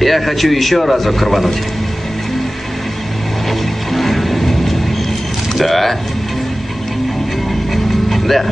Я хочу еще разок рвануть. Да? Да.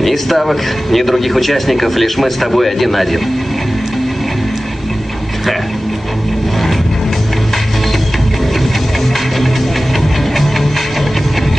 Ни ставок, ни других участников, лишь мы с тобой один на один. Ха.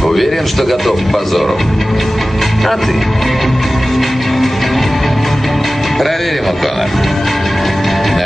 Уверен, что готов к позору. А ты?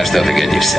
Что ты годишься?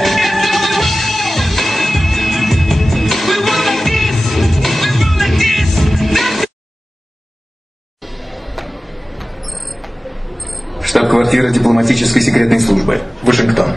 Штаб-квартира дипломатической секретной службы. Вашингтон.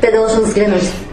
Ты должен взглянуть.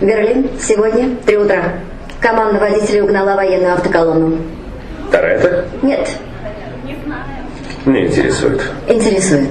Берлин, сегодня, три утра. Команда водителей угнала военную автоколонну. Торетто? Нет, Не интересует. интересует.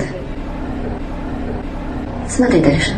Смотри дальше.